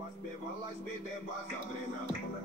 воспевалась биты баса Время трудно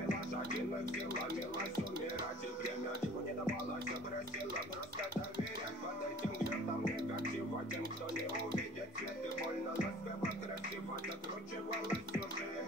вела шагиных сил, ломилась умирать И время чего не давалось, бросила просто доверять Под этим гнетом негатива тем, кто не увидит свет И больно ласково, красиво закручивалась сюжет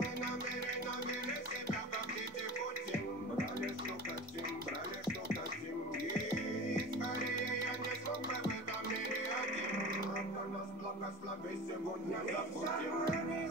Мы намеренно вели себя, как дети путем Брали, что хотим, брали, что хотим И скорее я не смог бы в этом мире один Рок нас благослови сегодня забудем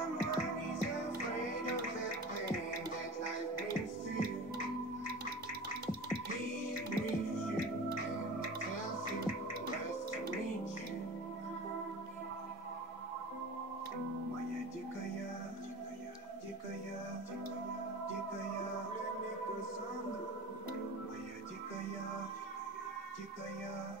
дикая,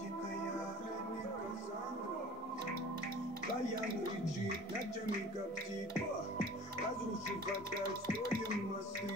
дикая Леми Кассандра. Баян кричит, ночами коптит, о, разрушив опять строим мосты.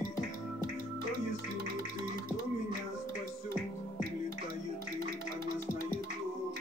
Кто, если не ты, кто меня спасет? Улетает ты, она знает толк.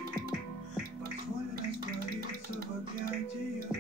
Позволь раствориться в объятиях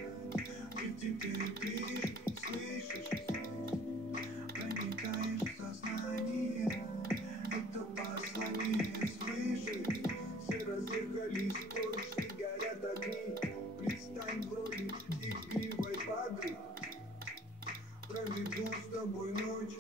тобой ночь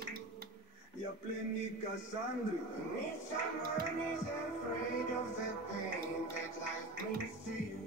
я пленник Кассандры. Need someone is afraid of the pain that life brings to you.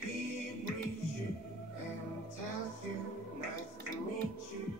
He greets you and tells you, nice to meet you.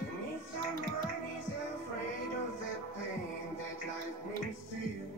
You need someone is afraid of the pain that life brings to you.